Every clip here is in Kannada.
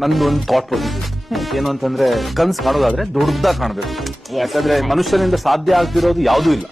ನಂದು ಒಂದು ಥಾಟ್ ಪ್ರೊಸೆಸ್ ಏನು ಅಂತಂದ್ರೆ, ಕನ್ಸ್ ಕಾಣೋದಾದ್ರೆ ದೊಡ್ಡದಾಗಿ ಕಾಣಬೇಕು. ಯಾಕಂದ್ರೆ ಮನುಷ್ಯನಿಂದ ಸಾಧ್ಯ ಆಗ್ತಿರೋದು ಯಾವುದೂ ಇಲ್ಲ.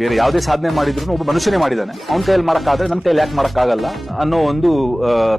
ಬೇರೆ ಯಾವುದೇ ಸಾಧನೆ ಮಾಡಿದ್ರು ಒಬ್ಬ ಮನುಷ್ಯನೇ ಮಾಡಿದಾನೆ ಅವನ ಕೈಯಲ್ಲಿ ಮಾಡಕ್ಕಾದ್ರೆ ನನ್ನ ಕೈಯಲ್ಲಿ ಯಾಕೆ ಮಾಡಕ್ಕಾಗಲ್ಲ ಅನ್ನೋ ಒಂದು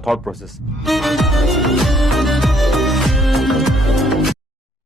ಥಾಟ್ ಪ್ರೊಸೆಸ್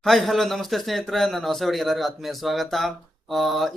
ಹಾಯ್ ಹಲೋ ನಮಸ್ತೆ ಸ್ನೇಹಿತರೆ. ನಾನು ಹೊಸ ವಿಡಿಯೋ ಎಲ್ಲರಿಗೂ ಆತ್ಮೀಯ ಸ್ವಾಗತ.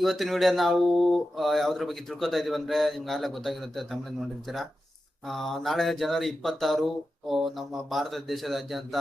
ಇವತ್ತಿನ ವಿಡಿಯೋ ನಾವು ಯಾವ್ದ್ರ ಬಗ್ಗೆ ತಿಳ್ಕೊತಾ ಇದೀವಿ ಅಂದ್ರೆ ನಿಮ್ಗಾಗಲೇ ಗೊತ್ತಾಗಿರುತ್ತೆ ತಮಿಳ್ ನೋಡಿರ್ತೀರ? ನಾಳೆ ಜನವರಿ ಇಪ್ಪತ್ತಾರು ನಮ್ಮ ಭಾರತ ದೇಶದಾದ್ಯಂತ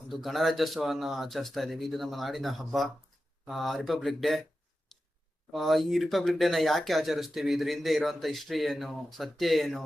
ಒಂದು ಗಣರಾಜ್ಯೋತ್ಸವವನ್ನು ಆಚರಿಸ್ತಾ ಇದ್ದೀವಿ. ಇದು ನಮ್ಮ ನಾಡಿನ ಹಬ್ಬ. ರಿಪಬ್ಲಿಕ್ ಡೇ ಈ ರಿಪಬ್ಲಿಕ್ ಡೇನ ಯಾಕೆ ಆಚರಿಸ್ತೀವಿ? ಇದ್ರ ಹಿಂದೆ ಇರುವಂತ ಹಿಸ್ಟ್ರಿ ಏನು, ಸತ್ಯ ಏನು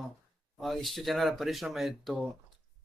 ಇಷ್ಟು ಜನರ ಪರಿಶ್ರಮ ಇತ್ತು.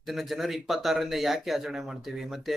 ಇದನ್ನ ಜನವರಿ ಇಪ್ಪತ್ತಾರರಿಂದ ಯಾಕೆ ಆಚರಣೆ ಮಾಡ್ತೀವಿ? ಮತ್ತೆ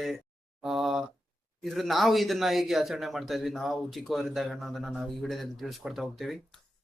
ಇದ್ರ ನಾವು ಇದನ್ನ ಹೇಗೆ ಆಚರಣೆ ಮಾಡ್ತಾ ಇದ್ವಿ? ನಾವು ಚಿಕ್ಕವರಿದ್ದಾಗ ಅನ್ನೋದನ್ನ ನಾವು ಈ ವಿಡಿಯೋದಲ್ಲಿ ತಿಳಿಸ್ಕೊಡ್ತಾ ಹೋಗ್ತೀವಿ.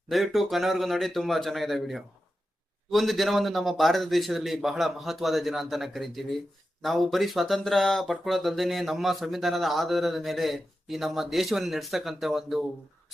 ದಯವಿಟ್ಟು ಕೊನೆವರೆಗೂ ನೋಡಿ, ತುಂಬಾ ಚೆನ್ನಾಗಿದೆ ವಿಡಿಯೋ. ಒಂದು ದಿನವನ್ನು ನಮ್ಮ ಭಾರತ ದೇಶದಲ್ಲಿ ಬಹಳ ಮಹತ್ವದ ದಿನ ಅಂತ ಕರಿತೀವಿ. ನಾವು ಬರೀ ಸ್ವಾತಂತ್ರ್ಯ ಪಡ್ಕೊಳ್ಳೋದಲ್ದೇನೆ ನಮ್ಮ ಸಂವಿಧಾನದ ಆಧಾರದ ಮೇಲೆ ಈ ನಮ್ಮ ದೇಶವನ್ನು ನಡೆಸ್ತಕ್ಕಂಥ ಒಂದು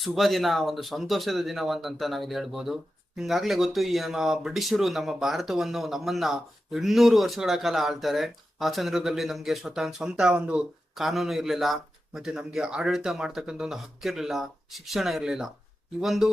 ಶುಭ ದಿನ, ಒಂದು ಸಂತೋಷದ ದಿನವಂತ ನಾವಿಲ್ಲಿ ಹೇಳ್ಬೋದು. ಹಿಂಗಾಗ್ಲೇ ಗೊತ್ತು, ಈ ನಮ್ಮ ಬ್ರಿಟಿಷರು ನಮ್ಮ ಭಾರತವನ್ನು ನಮ್ಮನ್ನ ಇನ್ನೂರು ವರ್ಷಗಳ ಕಾಲ ಆಳ್ತಾರೆ. ಆ ಸಂದರ್ಭದಲ್ಲಿ ನಮ್ಗೆ ಸ್ವತಃ ಸ್ವಂತ ಒಂದು ಕಾನೂನು ಇರಲಿಲ್ಲ, ಮತ್ತೆ ನಮ್ಗೆ ಆಡಳಿತ ಮಾಡ್ತಕ್ಕಂಥ ಒಂದು ಹಕ್ಕಿರ್ಲಿಲ್ಲ, ಶಿಕ್ಷಣ ಇರಲಿಲ್ಲ. ಈ ಒಂದು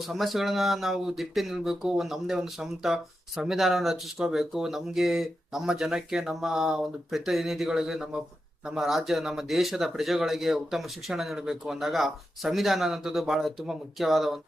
ಸಮಸ್ಯೆಗಳನ್ನ ನಾವು ದಿಟ್ಟಿ ನಿಲ್ಬೇಕು, ಒಂದು ನಮ್ದೇ ಒಂದು ಸ್ವಂತ ಸಂವಿಧಾನ ರಚಿಸ್ಕೋಬೇಕು, ನಮ್ಗೆ ನಮ್ಮ ಜನಕ್ಕೆ, ನಮ್ಮ ಒಂದು ಪ್ರತಿನಿಧಿಗಳಿಗೆ, ನಮ್ಮ ನಮ್ಮ ರಾಜ್ಯ, ನಮ್ಮ ದೇಶದ ಪ್ರಜೆಗಳಿಗೆ ಉತ್ತಮ ಶಿಕ್ಷಣ ನೀಡಬೇಕು ಅಂದಾಗ ಸಂವಿಧಾನ ಅನ್ನೋಂಥದ್ದು ಬಹಳ ತುಂಬಾ ಮುಖ್ಯವಾದ ಒಂದು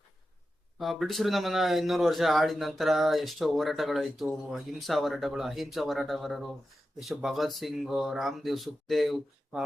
ಬ್ರಿಟಿಷರು ನಮ್ಮನ್ನ ಇನ್ನೂರು ವರ್ಷ ಆಡಿದ ನಂತರ ಎಷ್ಟೋ ಹೋರಾಟಗಳಾಯ್ತು, ಹಿಂಸಾ ಹೋರಾಟಗಳು, ಅಹಿಂಸಾ ಹೋರಾಟಗಾರರು ಭಗತ್ ಸಿಂಗ್, ರಾಮದೇವ್ ಸುಖದೇವ್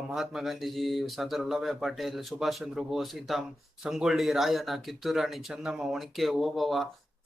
ಮಹಾತ್ಮ ಗಾಂಧೀಜಿ ಸರ್ದಾರ್ ವಲ್ಲಭಾಯ್ ಪಟೇಲ್, ಸುಭಾಷ್ ಚಂದ್ರ ಬೋಸ್, ಇಂತಹ ಸಂಗೊಳ್ಳಿ, ರಾಯಣ್ಣ, ಕಿತ್ತೂರಾಣಿ, ಚೆನ್ನಮ್ಮ, ಒಣಕೆ, ಓಬವ್ವ,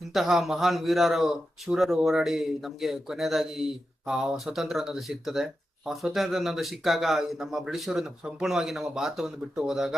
ಇಂತಹ ಮಹಾನ್ ವೀರರು, ಶೂರರು ಹೋರಾಡಿ ನಮ್ಗೆ ಕೊನೆಯದಾಗಿ, ಆ ಸ್ವತಂತ್ರ ಅನ್ನೋದು ಸಿಗ್ತದೆ. ಆ ಸ್ವತಂತ್ರ ಅನ್ನೋದು ಸಿಕ್ಕಾಗ ನಮ್ಮ ಬ್ರಿಟಿಷರು ಸಂಪೂರ್ಣವಾಗಿ ನಮ್ಮ ಭಾರತವನ್ನು ಬಿಟ್ಟು ಹೋದಾಗ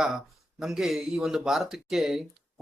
ನಮ್ಗೆ ಈ ಒಂದು ಭಾರತಕ್ಕೆ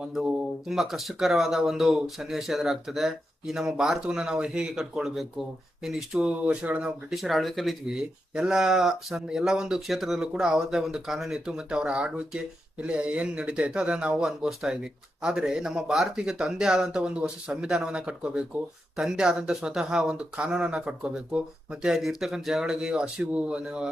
ಒಂದು ತುಂಬಾ ಕಷ್ಟಕರವಾದ ಒಂದು ಸನ್ನಿವೇಶ ಎದುರಾಗ್ತದೆ. ಈ ನಮ್ಮ ಭಾರತವನ್ನು ನಾವು ಹೇಗೆ ಕಟ್ಕೊಳ್ಬೇಕು? ಇನ್ನು ಇಷ್ಟು ವರ್ಷಗಳ ನಾವು ಬ್ರಿಟಿಷರ ಆಳ್ವಿಕೆಯಲ್ಲಿ ಇದ್ವಿ. ಎಲ್ಲ ಸನ್, ಎಲ್ಲ ಒಂದು ಕ್ಷೇತ್ರದಲ್ಲೂ ಕೂಡ ಅವರದೇ ಒಂದು ಕಾನೂನು ಇತ್ತು ಮತ್ತೆ ಅವರ ಆಳ್ವಿಕೆ ಇಲ್ಲಿ ಏನ್ ನಡೀತಾ ಇತ್ತು ಅದನ್ನ ನಾವು ಅನುಭವಿಸ್ತಾ ಇದ್ವಿ. ಆದ್ರೆ ನಮ್ಮ ಭಾರತಿಗೆ ತಂದೆ ಆದಂತ ಒಂದು ಹೊಸ ಸಂವಿಧಾನವನ್ನ ಕಟ್ಕೋಬೇಕು. ತಂದೆ ಆದಂತ ಸ್ವತಃ ಒಂದು ಕಾನೂನನ್ನ ಕಟ್ಕೋಬೇಕು. ಮತ್ತೆ ಅಲ್ಲಿ ಇರ್ತಕ್ಕಂಥ ಜನಗಳಿಗೆ ಹಸಿವು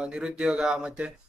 ನಿರುದ್ಯೋಗ ಮತ್ತೆ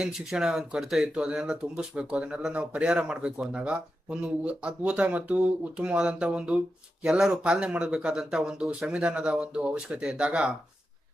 ಏನ್ ಶಿಕ್ಷಣ ಕೊರತೆ ಇತ್ತು ಅದನ್ನೆಲ್ಲ ತುಂಬಿಸ್ಬೇಕು, ಅದನ್ನೆಲ್ಲ ನಾವು ಪರಿಹಾರ ಮಾಡಬೇಕು ಅಂದಾಗ ಒಂದು ಅದ್ಭುತ ಮತ್ತು ಉತ್ತಮವಾದಂತ ಒಂದು ಎಲ್ಲರೂ ಪಾಲನೆ ಮಾಡಬೇಕಾದಂತ ಒಂದು ಸಂವಿಧಾನದ ಒಂದು ಅವಶ್ಯಕತೆ ಇದ್ದಾಗ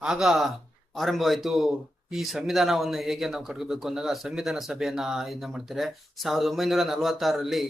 ಆಗ ಆರಂಭವಾಯಿತು. ಈ ಸಂವಿಧಾನವನ್ನು ಹೇಗೆ ನಾವು ಕಟ್ಕೋಬೇಕು ಅಂದಾಗ ಸಂವಿಧಾನ ಸಭೆಯನ್ನ ಇದನ್ನ ಮಾಡ್ತಾರೆ. ಸಾವಿರದ ಒಂಬೈನೂರ ನಲವತ್ತಾರರಲ್ಲಿ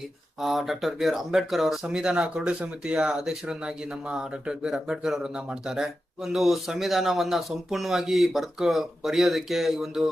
ಡಾಕ್ಟರ್ ಬಿ ಆರ್ ಅಂಬೇಡ್ಕರ್ ಅವರ ಸಂವಿಧಾನ ಕರಡು ಸಮಿತಿಯ ಅಧ್ಯಕ್ಷರನ್ನಾಗಿ ನಮ್ಮ ಡಾಕ್ಟರ್ ಬಿ ಆರ್ ಅಂಬೇಡ್ಕರ್ ಅವರನ್ನ ಮಾಡ್ತಾರೆ. ಒಂದು ಸಂವಿಧಾನವನ್ನ ಸಂಪೂರ್ಣವಾಗಿ ಬರ್ಕೊ, ಬರೆಯೋದಕ್ಕೆ ಈ ಒಂದು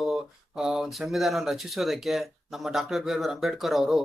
ಒಂದು ಸಂವಿಧಾನವನ್ನು ರಚಿಸೋದಕ್ಕೆ ನಮ್ಮ ಡಾಕ್ಟರ್ ಬಿ ಆರ್ ಅಂಬೇಡ್ಕರ್ ಅವರು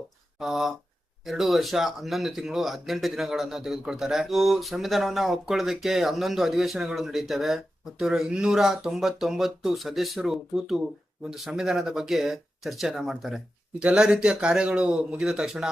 ಎರಡು ವರ್ಷ ಹನ್ನೊಂದು ತಿಂಗಳು ಹದಿನೆಂಟು ದಿನಗಳನ್ನು ತೆಗೆದುಕೊಳ್ತಾರೆ. ಇದು ಸಂವಿಧಾನವನ್ನು ಒಪ್ಕೊಳ್ಳೋದಕ್ಕೆ ಹನ್ನೊಂದು ಅಧಿವೇಶನಗಳು ನಡೆಯುತ್ತವೆ ಮತ್ತು ಇನ್ನೂರ ತೊಂಬತ್ತೊಂಬತ್ತು ಸದಸ್ಯರು ಕೂತು ಒಂದು ಸಂವಿಧಾನದ ಬಗ್ಗೆ ಚರ್ಚೆಯನ್ನ ಮಾಡ್ತಾರೆ. ಇದೆಲ್ಲ ರೀತಿಯ ಕಾರ್ಯಗಳು ಮುಗಿದ ತಕ್ಷಣ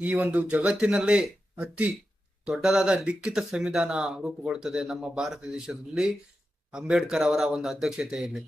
ಈ ಒಂದು ಜಗತ್ತಿನಲ್ಲಿ ಅತಿ ದೊಡ್ಡದಾದ ಲಿಖಿತ ಸಂವಿಧಾನ ರೂಪುಗೊಳ್ಳುತ್ತದೆ ನಮ್ಮ ಭಾರತ ದೇಶದಲ್ಲಿ ಅಂಬೇಡ್ಕರ್ ಅವರ ಒಂದು ಅಧ್ಯಕ್ಷತೆಯಲ್ಲಿ.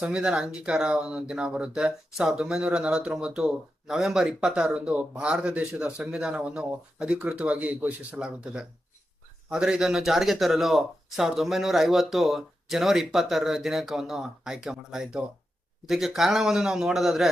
ಸಂವಿಧಾನ ಅಂಗೀಕಾರ ಒಂದು ದಿನ ಬರುತ್ತೆ. ಸಾವಿರದ ಒಂಬೈನೂರ ನಲವತ್ತೊಂಬತ್ತು ನವೆಂಬರ್ ಇಪ್ಪತ್ತಾರರಂದು ಭಾರತ ದೇಶದ ಸಂವಿಧಾನವನ್ನು ಅಧಿಕೃತವಾಗಿ ಘೋಷಿಸಲಾಗುತ್ತದೆ. ಆದರೆ ಇದನ್ನು ಜಾರಿಗೆ ತರಲು ಸಾವಿರದ ಒಂಬೈನೂರ ಐವತ್ತು ಜನವರಿ ಇಪ್ಪತ್ತಾರರ ದಿನಾಂಕವನ್ನು ಆಯ್ಕೆ ಮಾಡಲಾಯಿತು. ಇದಕ್ಕೆ ಕಾರಣವನ್ನು ನಾವು ನೋಡೋದಾದ್ರೆ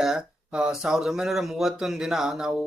ಸಾವಿರದ ಒಂಬೈನೂರ ಮೂವತ್ತೊಂದು ದಿನ ನಾವು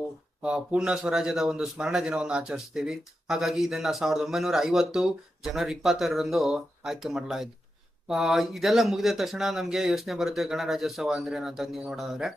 ಪೂರ್ಣ ಸ್ವರಾಜ್ಯದ ಒಂದು ಸ್ಮರಣ ದಿನವನ್ನು ಆಚರಿಸ್ತೀವಿ. ಹಾಗಾಗಿ ಇದನ್ನ ಸಾವಿರದ ಒಂಬೈನೂರ ಐವತ್ತು ಜನವರಿ ಇಪ್ಪತ್ತಾರರಂದು ಆಯ್ಕೆ ಮಾಡಲಾಯಿತು. ಇದೆಲ್ಲ ಮುಗಿದ ತಕ್ಷಣ ನಮಗೆ ಯೋಚನೆ ಬರುತ್ತೆ ಗಣರಾಜ್ಯೋತ್ಸವ ಅಂದ್ರೆ ಏನಂತ ನೀವು ನೋಡೋದಾದ್ರೆ.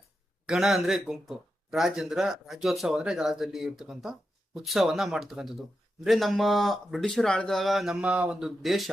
ಗಣ ಅಂದ್ರೆ ಗುಂಪು, ರಾಜ್ ಅಂದ್ರೆ ರಾಜ್ಯೋತ್ಸವ ಅಂದ್ರೆ ರಾಜ್ಯದಲ್ಲಿ ಇರ್ತಕ್ಕಂಥ ಉತ್ಸವನ ಮಾಡ್ತಕ್ಕಂಥದ್ದು. ಅಂದ್ರೆ ನಮ್ಮ ಬ್ರಿಟಿಷರು ಆಳಿದಾಗ ನಮ್ಮ ಒಂದು ದೇಶ,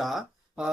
ಆ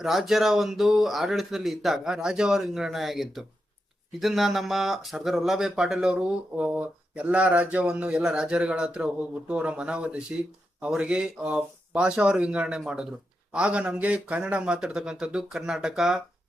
ರಾಜ್ಯರ ಒಂದು ಆಡಳಿತದಲ್ಲಿ ಇದ್ದಾಗ ರಾಜ್ಯವಾರು ವಿಂಗಡಣೆ ಆಗಿತ್ತು ಇದನ್ನ ನಮ್ಮ ಸರ್ದಾರ್ ವಲ್ಲಭಾಯ್ ಪಾಟೀಲ್ ಅವರು ಎಲ್ಲಾ ರಾಜ್ಯವನ್ನು, ಎಲ್ಲ ರಾಜ್ಯಗಳ ಹತ್ರ ಹೋಗ್ಬಿಟ್ಟು ಅವರ ಮನವೊಲಿಸಿ ಅವರಿಗೆ ಭಾಷಾವಾರು ವಿಂಗಡಣೆ ಮಾಡಿದ್ರು. ಆಗ ನಮಗೆ ಕನ್ನಡ ಮಾತಾಡ್ತಕ್ಕಂಥದ್ದು ಕರ್ನಾಟಕ,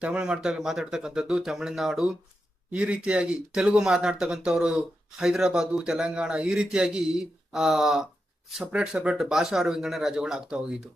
ತಮಿಳು ಮಾಡ್ತಾ ಮಾತಾಡ್ತಕ್ಕಂಥದ್ದು ತಮಿಳುನಾಡು, ಈ ರೀತಿಯಾಗಿ ತೆಲುಗು ಮಾತನಾಡ್ತಕ್ಕಂಥವ್ರು ಹೈದರಾಬಾದು, ತೆಲಂಗಾಣ, ಈ ರೀತಿಯಾಗಿ, ಆ ಸಪ್ರೇಟ್ ಸಪ್ರೇಟ್ ಭಾಷಾವಾರು ವಿಂಗಡಣೆ ರಾಜ್ಯಗಳು ಆಗ್ತಾ ಹೋಗಿತ್ತು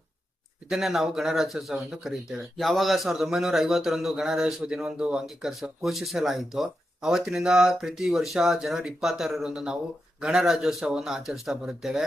ಇದನ್ನೇ ನಾವು ಗಣರಾಜ್ಯೋತ್ಸವ ಎಂದು ಕರೆಯುತ್ತೇವೆ. ಯಾವಾಗ ಸಾವಿರದ ಒಂಬೈನೂರ ಐವತ್ತರಂದು ಗಣರಾಜ್ಯೋತ್ಸವ ದಿನವೊಂದು ಅಂಗೀಕರಿಸ, ಘೋಷಿಸಲಾಯಿತು, ಅವತ್ತಿನಿಂದ ಪ್ರತಿ ವರ್ಷ ಜನವರಿ ಇಪ್ಪತ್ತಾರರಂದು ನಾವು ಗಣರಾಜ್ಯೋತ್ಸವವನ್ನು ಆಚರಿಸ್ತಾ ಬರುತ್ತೇವೆ.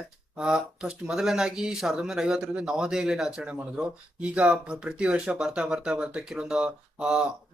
ಫಸ್ಟ್ ಮೊದಲನಾಗಿ ಸಾವಿರದ ಒಂಬೈನೂರ ಐವತ್ತರಲ್ಲಿ ನವದೆಹಲಿಯಲ್ಲಿ ಆಚರಣೆ ಮಾಡಿದ್ರು. ಈಗ ಪ್ರತಿ ವರ್ಷ ಬರ್ತಾ ಬರ್ತಾ ಬರ್ತಾ ಕೆಲವೊಂದು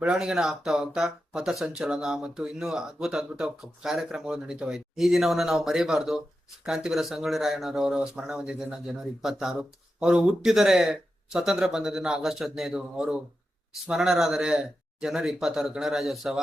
ಬೆಳವಣಿಗೆನ ಆಗ್ತಾ ಹೋಗ್ತಾ ಪಥ ಸಂಚಲನ ಮತ್ತು ಇನ್ನೂ ಅದ್ಭುತ ಅದ್ಭುತ ಕಾರ್ಯಕ್ರಮಗಳು ನಡೀತಾ ಇದೆ. ಈ ದಿನವನ್ನು ನಾವು ಮರೆಯಬಾರದು. ಕ್ರಾಂತಿವೀರ ಸಂಗೊಳ್ಳಿ ರಾಯಣ್ಣರವರ ಸ್ಮರಣ ಹೊಂದಿದ ಜನವರಿ ಇಪ್ಪತ್ತಾರು. ಅವರು ಹುಟ್ಟಿದರೆ ಸ್ವತಂತ್ರ ಬಂದ ದಿನ ಆಗಸ್ಟ್ ಹದಿನೈದು. ಅವರು ಸ್ಮರಣರಾದರೆ ಜನವರಿ ಇಪ್ಪತ್ತಾರು ಗಣರಾಜ್ಯೋತ್ಸವ.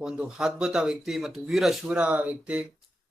ಒಂದು ಅದ್ಭುತ ವ್ಯಕ್ತಿ ಮತ್ತು ವೀರ ಶೂರ ವ್ಯಕ್ತಿ.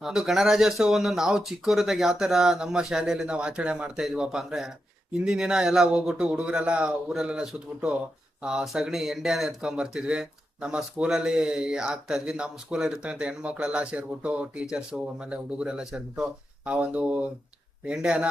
ಒಂದು ಗಣರಾಜ್ಯೋತ್ಸವವನ್ನು ನಾವು ಚಿಕ್ಕವರದಾಗ ಯಾವ ತರ ನಮ್ಮ ಶಾಲೆಯಲ್ಲಿ ನಾವು ಆಚರಣೆ ಮಾಡ್ತಾ ಇದೀವಪ್ಪ ಅಂದ್ರೆ, ಹಿಂದಿನ ದಿನ ಎಲ್ಲ ಹೋಗ್ಬಿಟ್ಟು ಹುಡುಗರೆಲ್ಲ ಊರಲ್ಲೆಲ್ಲ ಸುತ್ತ್ಬಿಟ್ಟು ಆ, ಸಗಣಿ ಎಂಡೆನ ಎತ್ಕೊಂಡ್ ಬರ್ತಿದ್ವಿ. ನಮ್ಮ ಸ್ಕೂಲಲ್ಲಿ ಆಗ್ತಾ ಇದ್ವಿ. ನಮ್ಮ ಸ್ಕೂಲಲ್ಲಿ ಇರ್ತಕ್ಕಂಥ ಹೆಣ್ಮಕ್ಳೆಲ್ಲ ಸೇರ್ಬಿಟ್ಟು, ಟೀಚರ್ಸು, ಆಮೇಲೆ ಹುಡುಗರೆಲ್ಲ ಸೇರ್ಬಿಟ್ಟು, ಆ ಒಂದು ಎಂಡೆನ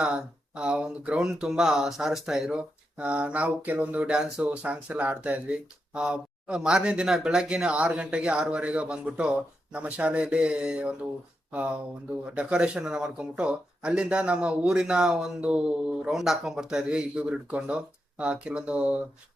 ಆ ಒಂದು ಗ್ರೌಂಡ್ ತುಂಬಾ ಸಾರಿಸ್ತಾ ಇದ್ರು. ನಾವು ಕೆಲವೊಂದು ಡ್ಯಾನ್ಸು ಸಾಂಗ್ಸ್ ಎಲ್ಲ ಆಡ್ತಾ ಇದ್ವಿ. ಆ, ಮಾರನೇ ದಿನ ಬೆಳಗ್ಗೆನೆ ಆರು ಗಂಟೆಗೆ ಆರೂವರೆಗೆ ಬಂದ್ಬಿಟ್ಟು ನಮ್ಮ ಶಾಲೆಯಲ್ಲಿ ಒಂದು ಒಂದು ಡೆಕೋರೇಷನ್ ಅನ್ನ ಮಾಡ್ಕೊಂಡ್ಬಿಟ್ಟು ಅಲ್ಲಿಂದ ನಮ್ಮ ಊರಿನ ಒಂದು ರೌಂಡ್ ಹಾಕೊಂಡ್ ಬರ್ತಾ ಇದ್ವಿ ಇಬ್ಬಿಬ್ರು ಇಟ್ಕೊಂಡು. ಆ, ಕೆಲವೊಂದು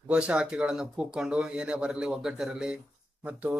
ಘೋಷ ವಾಕ್ಯಗಳನ್ನು ಕೂಕೊಂಡು ಏನೇ ಬರಲಿ ಒಗ್ಗಟ್ಟಿರಲಿ ಮತ್ತು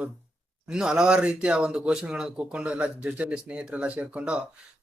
ಇನ್ನು ಹಲವಾರು ರೀತಿಯ ಒಂದು ಘೋಷಣೆಗಳನ್ನು ಕೂಕೊಂಡು ಎಲ್ಲ ಜೊತೆಯಲ್ಲಿ ಸ್ನೇಹಿತರೆಲ್ಲ ಸೇರ್ಕೊಂಡು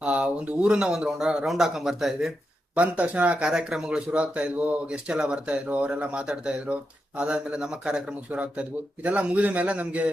ಆ ಒಂದು ಊರನ್ನ ಒಂದು ರೌಂಡ್ ರೌಂಡ್ ಹಾಕೊಂಡ್ ಬರ್ತಾ ಇದ್ವಿ. ಬಂದ ತಕ್ಷಣ ಕಾರ್ಯಕ್ರಮಗಳು ಶುರು ಆಗ್ತಾ ಇದ್ವು ಗೆಸ್ಟ್ ಎಲ್ಲ ಬರ್ತಾ ಇದ್ರು ಅವರೆಲ್ಲ ಮಾತಾಡ್ತಾ ಇದ್ರು. ಅದಾದ್ಮೇಲೆ ನಮ್ಮ ಕಾರ್ಯಕ್ರಮ ಶುರು ಆಗ್ತಾ ಇದ್ವು. ಇದೆಲ್ಲ ಮುಗಿದ ಮೇಲೆ ನಮಗೆ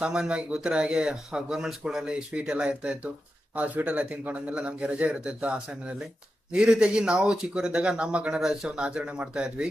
ಸಾಮಾನ್ಯವಾಗಿ ಗೊತ್ತಿರೋ ಹಾಗೆ ಗೌರ್ಮೆಂಟ್ ಸ್ಕೂಲಲ್ಲಿ ಸ್ವೀಟ್ ಎಲ್ಲ ಇರ್ತಾ ಇತ್ತು. ಆ ಸ್ವೀಟ್ ಎಲ್ಲ ತಿನ್ಕೊಂಡ್ಮೇಲೆ ನಮಗೆ ರಜೆ ಇರ್ತಿತ್ತು ಆ ಸಮಯದಲ್ಲಿ ಈ ರೀತಿಯಾಗಿ ನಾವು ಚಿಕ್ಕವರಿದ್ದಾಗ ನಮ್ಮ ಗಣರಾಜ್ಯೋತ್ಸವವನ್ನು ಆಚರಣೆ ಮಾಡ್ತಾ ಇದ್ವಿ.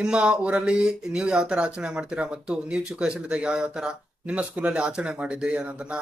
ನಿಮ್ಮ ಊರಲ್ಲಿ ನೀವು ಯಾವ ತರ ಆಚರಣೆ ಮಾಡ್ತೀರಾ ಮತ್ತು ನೀವು ಚಿಕ್ಕ ವಯಸ್ಸಲ್ಲಿದ್ದಾಗ ಯಾವ ಯಾವ ತರ ನಿಮ್ಮ ಸ್ಕೂಲಲ್ಲಿ ಆಚರಣೆ ಮಾಡಿದ್ರಿ ಅನ್ನೋದನ್ನ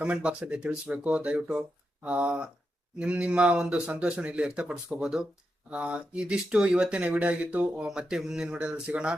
ಕಮೆಂಟ್ ಬಾಕ್ಸ್ ಅಲ್ಲಿ ತಿಳಿಸ್ಬೇಕು. ದಯವಿಟ್ಟು ನಿಮ್ಮ ನಿಮ್, ನಿಮ್ಮ ಒಂದು ಸಂತೋಷನ ಇಲ್ಲಿ ವ್ಯಕ್ತಪಡಿಸ್ಕೋಬಹುದು ಇದಿಷ್ಟು ಇವತ್ತಿನ ವಿಡಿಯೋ ಆಗಿತ್ತು. ಮತ್ತೆ ಮುಂದಿನ ವಿಡಿಯೋದಲ್ಲಿ ಸಿಗೋಣ.